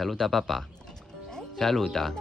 saluta papà. Saluta.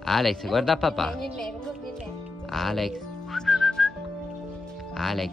Alex, guarda papà. nhìn Alex. Alex.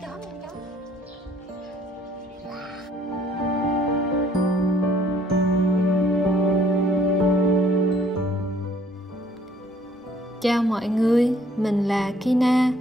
Chào mọi người, mình là Kina.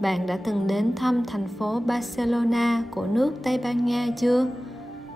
Bạn đã từng đến thăm thành phố Barcelona của nước Tây Ban Nha chưa?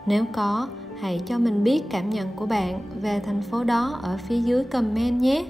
Nếu có, hãy cho mình biết cảm nhận của bạn về thành phố đó ở phía dưới comment nhé.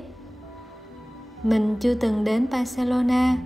Mình chưa từng đến Barcelona,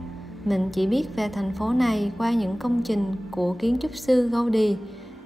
mình chỉ biết về thành phố này qua những công trình của kiến trúc sư Gaudi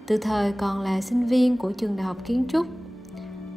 từ thời còn là sinh viên của trường đại học kiến trúc.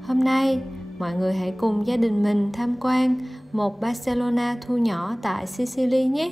Hôm nay, mọi người hãy cùng gia đình mình tham quan một Barcelona thu nhỏ tại Sicily nhé.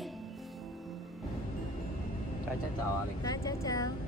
Ciao Alex. chào chào chào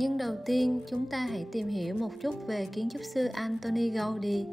Nhưng đầu tiên chúng ta hãy tìm hiểu một chút về kiến trúc sư Antoni Gaudi.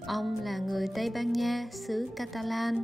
Ông là người Tây Ban Nha, xứ Catalan.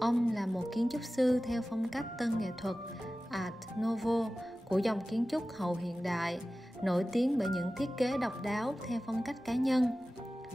Ông là một kiến trúc sư theo phong cách tân nghệ thuật Art Nouveau của dòng kiến trúc hậu hiện đại, nổi tiếng bởi những thiết kế độc đáo theo phong cách cá nhân.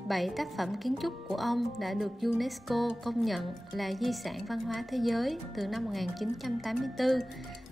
Bảy tác phẩm kiến trúc của ông đã được UNESCO công nhận là di sản văn hóa thế giới từ năm 1984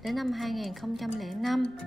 đến năm 2005.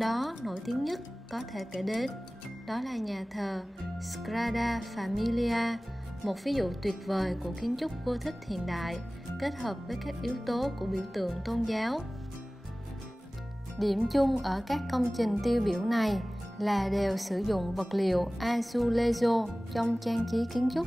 Đó nổi tiếng nhất có thể kể đến đó là nhà thờ Sagrada Familia, một ví dụ tuyệt vời của kiến trúc vô thức hiện đại kết hợp với các yếu tố của biểu tượng tôn giáo. Điểm chung ở các công trình tiêu biểu này là đều sử dụng vật liệu azulejo trong trang trí kiến trúc.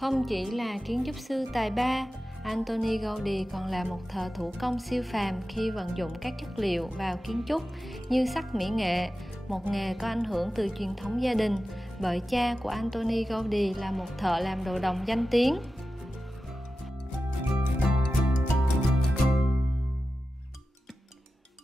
Không chỉ là kiến trúc sư tài ba, Anthony Gaudi còn là một thợ thủ công siêu phàm khi vận dụng các chất liệu vào kiến trúc như sắc mỹ nghệ, một nghề có ảnh hưởng từ truyền thống gia đình bởi cha của Anthony Gaudi là một thợ làm đồ đồng danh tiếng.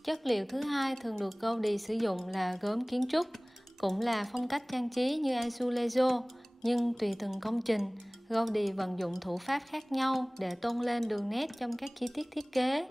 Chất liệu thứ hai thường được Gaudi sử dụng là gốm kiến trúc, cũng là phong cách trang trí như azulejo, nhưng tùy từng công trình, Gaudi vận dụng thủ pháp khác nhau để tôn lên đường nét trong các chi tiết thiết kế.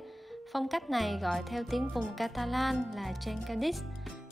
Phong cách này gọi theo tiếng vùng Catalan là trencadís,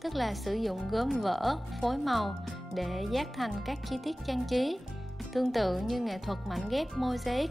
tức là sử dụng gốm vỡ, phối màu để giác thành các chi tiết trang trí, tương tự như nghệ thuật mảnh ghép mosaic.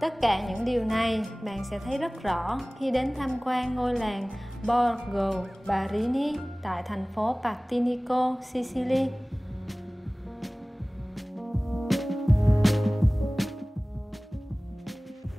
Tất cả những điều này bạn sẽ thấy rất rõ khi đến tham quan ngôi làng Borgo Barini tại thành phố Partinico, Sicily.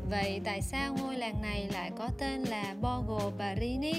Vậy tại sao ngôi làng này lại có tên là Borgo Barini?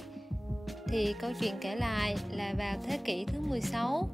Thì câu chuyện kể lại là vào thế kỷ thứ 16,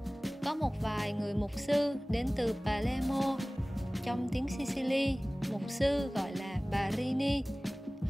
có một vài người mục sư đến từ Palermo. Trong tiếng Sicily, mục sư gọi là Barini.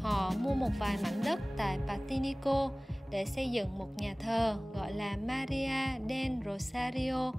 Họ mua một vài mảnh đất tại Patinico để xây dựng một nhà thờ gọi là Maria del Rosario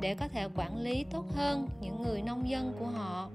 để có thể quản lý tốt hơn những người nông dân của họ.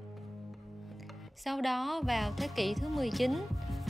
Sau đó vào thế kỷ thứ 19,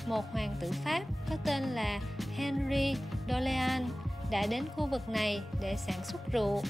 một hoàng tử Pháp có tên là Henry d'Orléans đã đến khu vực này để sản xuất rượu.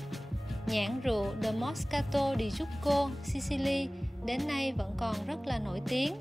Nhãn rượu The Moscato di Giucco, Sicily đến nay vẫn còn rất là nổi tiếng.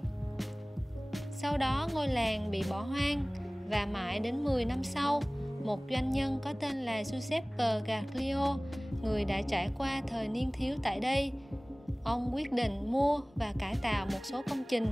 Sau đó ngôi làng bị bỏ hoang và mãi đến 10 năm sau, một doanh nhân có tên là Giuseppe Gaglio, người đã trải qua thời niên thiếu tại đây, ông quyết định mua và cải tạo một số công trình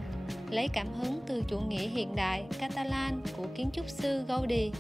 lấy cảm hứng từ chủ nghĩa hiện đại Catalan của kiến trúc sư Gaudi.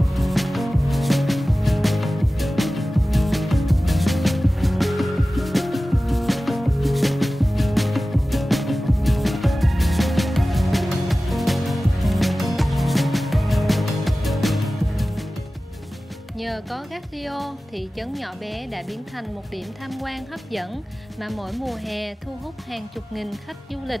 Nhờ có Gaglio, thị trấn nhỏ bé đã biến thành một điểm tham quan hấp dẫn mà mỗi mùa hè thu hút hàng chục nghìn khách du lịch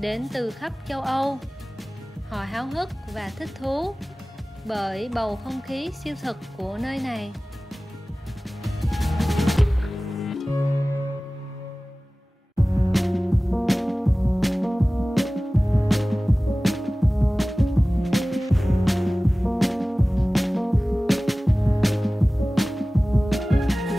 đến từ khắp châu Âu. Họ háo hức và thích thú bởi bầu không khí siêu thực của nơi này.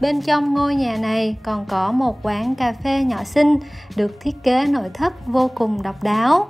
Bên trong ngôi nhà này còn có một quán cà phê nhỏ xinh được thiết kế nội thất vô cùng độc đáo.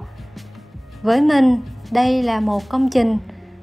Với mình, đây là một công trình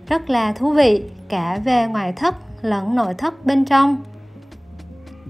rất là thú vị cả về ngoại thất lẫn nội thất bên trong.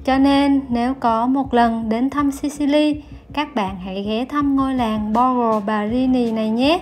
Cho nên nếu có một lần đến thăm Sicily, các bạn hãy ghé thăm ngôi làng Borgo Barini này nhé.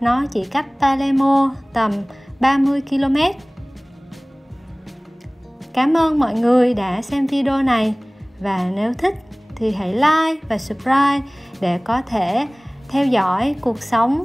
Nó chỉ cách Palermo tầm 30 km. Cảm ơn mọi người đã xem video này và nếu thích thì hãy like và subscribe để có thể theo dõi cuộc sống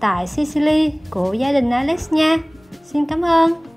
tại Sicily của gia đình Alex nha. Xin cảm ơn.